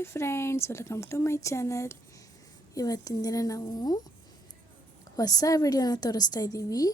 Hi friends, welcome to my channel. ಇವತ್ತಿನ ದಿನ ನಾವು ಹೊಸ ವಿಡಿಯೋನ ತೋರಿಸ್ತಾ ಇದ್ದೀವಿ.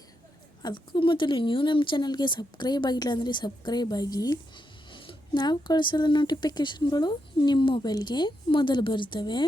ಅದಕ್ಕೂ ಮೊದಲು ನೀವು ನಮ್ಮ ಚಾನಲ್ಗೆ ಸಬ್ಸ್ಕ್ರೈಬ್ ಆಗಿಲ್ಲ ಅಂದರೆ ಸಬ್ಸ್ಕ್ರೈಬ್ ಆಗಿ. ನಾವು ಕಳಿಸಿದ ನೋಟಿಫಿಕೇಷನ್ಗಳು ನಿಮ್ಮ ಮೊಬೈಲ್ಗೆ ಮೊದಲು ಬರುತ್ತವೆ.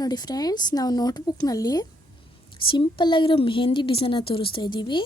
ನೋಡಿ ಫ್ರೆಂಡ್ಸ್, ನಾವು ನೋಟ್ಬುಕ್ನಲ್ಲಿ ಸಿಂಪಲ್ಲಾಗಿರೋ ಮೆಹಂದಿ ಡಿಸೈನ ತೋರಿಸ್ತಾ ಇದ್ದೀವಿ.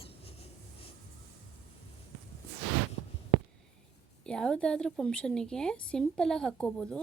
ಯಾವುದಾದ್ರೂ ಫಂಕ್ಷನ್ನಿಗೆ ಸಿಂಪಲಾಗಿ ಹಾಕ್ಕೋಬೋದು.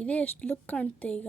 ಇದೇ ಎಷ್ಟು ಲುಕ್ ಕಾಣುತ್ತೆ ಈಗ.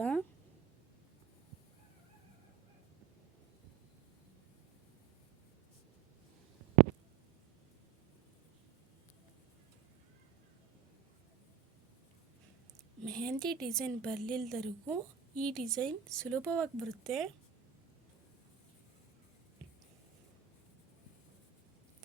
ಮೆಹಂದಿ ಡಿಸೈನ್ ಬರಲಿಲ್ದರಿಗೂ ಈ ಡಿಸೈನ್ ಸುಲಭವಾಗಿ ಬರುತ್ತೆ.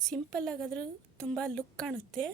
ಸಿಂಪಲ್ ಆಗಾದರೂ ತುಂಬ ಲುಕ್ ಕಾಣುತ್ತೆ.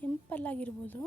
ಸಿಂಪಲ್ ಆಗಿರ್ಬೋದು.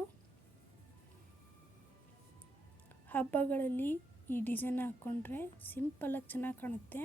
ಹಬ್ಬಗಳಲ್ಲಿ ಈ ಡಿಸೈನ್ ಹಾಕ್ಕೊಂಡ್ರೆ ಸಿಂಪಲ್ಲಾಗಿ ಚೆನ್ನಾಗಿ ಕಾಣುತ್ತೆ.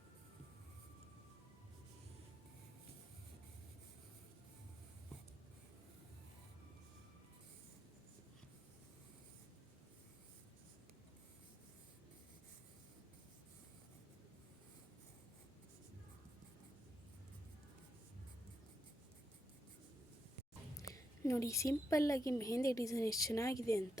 ನೋಡಿ ಸಿಂಪಲ್ಲಾಗಿ ಮೆಹೆಂದಿ ಡಿಸೈನ್ ಎಷ್ಟು ಚೆನ್ನಾಗಿದೆ ಅಂತ.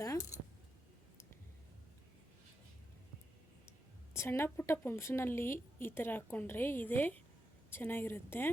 ಸಣ್ಣ ಪುಟ್ಟ ಫಂಕ್ಷನಲ್ಲಿ ಈ ಥರ ಹಾಕ್ಕೊಂಡ್ರೆ ಇದೇ ಚೆನ್ನಾಗಿರುತ್ತೆ.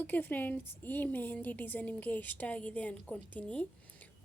ಓಕೆ ಫ್ರೆಂಡ್ಸ್ ಈ ಮೆಹೆಂದಿ ಡಿಸೈನ್ ನಿಮಗೆ ಇಷ್ಟ ಆಗಿದೆ ಅಂದ್ಕೊಳ್ತೀನಿ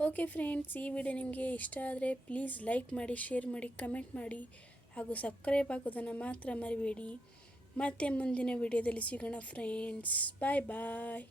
ಓಕೆ ಫ್ರೆಂಡ್ಸ್ ಈ ವಿಡಿಯೋ ನಿಮಗೆ ಇಷ್ಟ ಆದರೆ ಪ್ಲೀಸ್ ಲೈಕ್ ಮಾಡಿ ಶೇರ್ ಮಾಡಿ ಕಮೆಂಟ್ ಮಾಡಿ ಹಾಗೂ ಸಬ್ಸ್ಕ್ರೈಬ್ ಆಗೋದನ್ನು ಮಾತ್ರ ಮರಿಬೇಡಿ. ಮತ್ತೆ ಮುಂದಿನ ವಿಡಿಯೋದಲ್ಲಿ ಸಿಗೋಣ ಫ್ರೆಂಡ್ಸ್ ಬಾಯ್ ಬಾಯ್